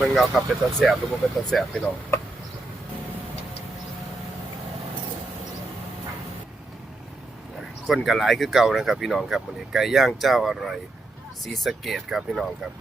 เบิ่งเอาครับเป็นตาแสบหรือบ่าเป็นตาแสบพี่น้องคนก็หลายคือเก่านะครับ พี่น้องครับวันนี้ไก่ย่างเจ้าอร่อยศรีสะเกดครับพี่น้องครับ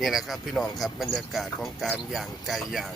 นี่แหละครับพี่น้องครับบรรยากาศของการย่างไก่ย่าง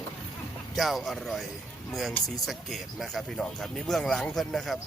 เจ้าอร่อย เมืองศรีสะเกดนะครับ พี่น้องครับนี่เบื้องหลังเพิ่นนะครับ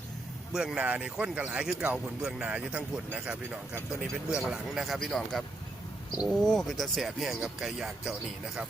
เบื้องหน้านี่คนก็หลายคือเก่าผลเบื้องหน้าอยู่ทั้งผลนะครับ พี่น้องครับตัวนี้เป็นเบื้องหลังนะครับ พี่น้องครับ โอ้เป็นตาแสบเนี่ยกับไก่ย่างเจ้านี่นะครับ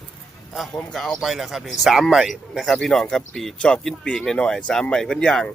อะผมก็เอาไปแล้วครับนี่สามใหม่นะครับ พี่น้องครับปีกชอบกินปีกหน่อยๆสามใหม่เพิ่นย่าง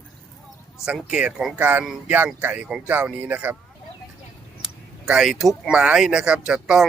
สังเกตของการย่างไก่ของเจ้านี้นะครับ ไก่ทุกไม้นะครับ จะต้อง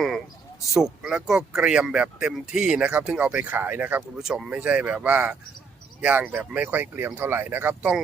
สุกแล้วก็เกรียมแบบเต็มที่นะครับถึงเอาไปขายนะครับ คุณผู้ชมไม่ใช่แบบว่าย่างแบบไม่ค่อยเกรียมเท่าไหร่นะครับ ต้อง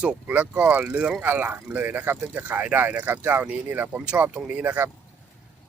สุกแล้วก็เลื้องอลามเลยนะครับ ถึงจะขายได้นะครับ เจ้านี้นี่แหละผมชอบตรงนี้นะครับ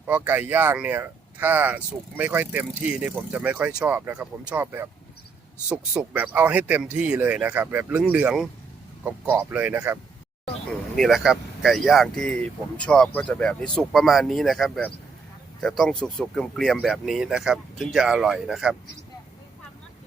เพราะไก่ย่างเนี่ย ถ้าสุกไม่ค่อยเต็มที่นี่ผมจะไม่ค่อยชอบนะครับ ผมชอบแบบสุกๆแบบเอาให้เต็มที่เลยนะครับ แบบเหลืองๆกรอบๆเลยนะครับนี่แหละครับ ไก่ย่างที่ผมชอบก็จะแบบนี้สุกประมาณนี้นะครับ แบบจะต้องสุกๆเกรียมๆแบบนี้นะครับ ถึงจะอร่อยนะครับ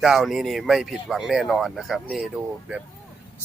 เจ้านี้นี่ไม่ผิดหวังแน่นอนนะครับ นี่ดูแบบ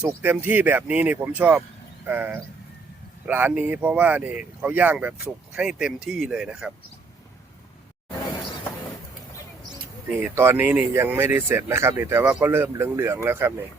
สุกเต็มที่แบบนี้นี่ผมชอบอ่อ ร้านนี้เพราะว่านี่เขาย่างแบบสุกให้เต็มที่เลยนะครับ นี่ตอนนี้นี่ยังไม่ได้เสร็จนะครับนี่แต่ว่าก็เริ่มเหลืองๆแล้วครับนี่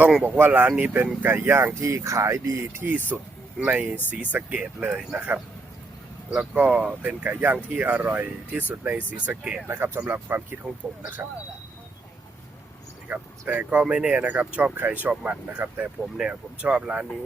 ต้องบอกว่าร้านนี้เป็นไก่ย่างที่ขายดีที่สุด ในศรีสะเกดเลยนะครับ แล้วก็เป็นไก่ย่างที่อร่อยที่สุดในศรีสะเกดนะครับสำหรับความคิดของผมนะครับนี่ครับแต่ก็ไม่แน่นะครับชอบใครชอบมันนะครับ แต่ผมเนี่ยผมชอบร้านนี้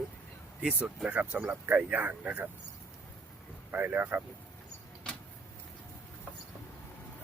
ที่สุดนะครับสำหรับไก่ย่างนะครับ ไปแล้วครับ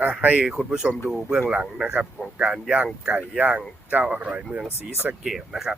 อะให้คุณผู้ชมดูเบื้องหลังนะครับ ของการย่างไก่ย่างเจ้าอร่อยเมืองศรีสะเกดนะครับ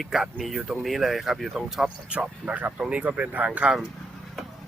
พิกัดนี่อยู่ตรงนี้เลยครับ อยู่ตรงช็อปช็อปนะครับ ตรงนี้ก็เป็นทางข้าม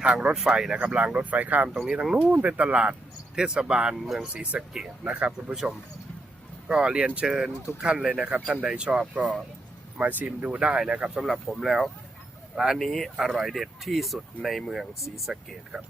ทางรถไฟนะครับรางรถไฟข้ามตรงนี้ทางนู้นเป็นตลาดเทศบาลเมืองศรีสะเกดนะครับคุณผู้ชม ก็เรียนเชิญทุกท่านเลยนะครับ ท่านใดชอบก็มาชิมดูได้นะครับสำหรับผมแล้ว ร้านนี้อร่อยเด็ดที่สุดในเมืองศรีสะเกดครับ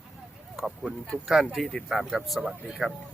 ขอบคุณทุกท่านที่ติดตามครับสวัสดีครับ